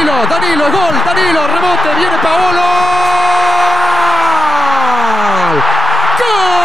Danilo, Danilo, gol, Danilo, rebote, viene Paolo. ¡Gol!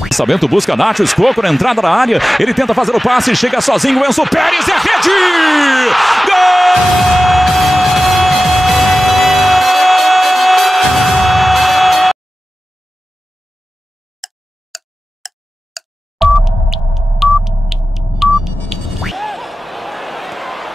Lançamento busca Nacho, Escoco na entrada da área. Ele tenta fazer o passe, chega sozinho. Enzo Pérez e a rede!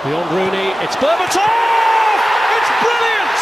Beyond Rooney, it's Berbatov! It's brilliant!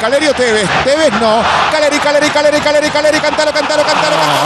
Calerio Tevez, Tevez no. Caleri, Caleri, Caleri, Caleri, Caleri, cantalo, cantalo, cantalo, cantalo,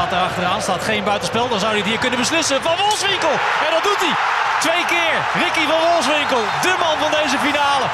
Gaat daar achteraan, staat geen buitenspel. Dan zou hij het hier kunnen beslissen. Van Wolfswinkel! En dat doet hij. Twee keer. Ricky van Wolfswinkel, de man van deze finale.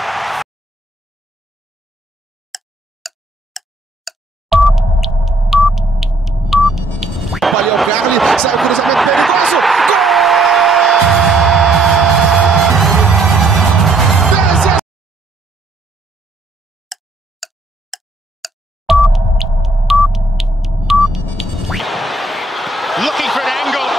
Ali ao Carli, sai o cruzamento perigoso.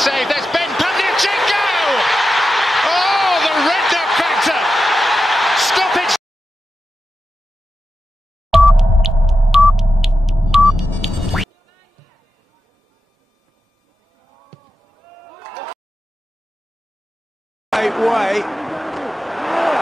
Save. There's Ben Pavlyuchenko! Oh, the red duck factor! Stoppage great way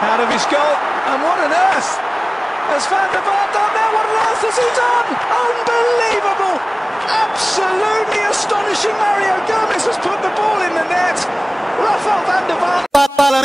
out of his goal. And what on earth has Van der Vaart done there? What on earth has he done? Unbelievable!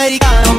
americano.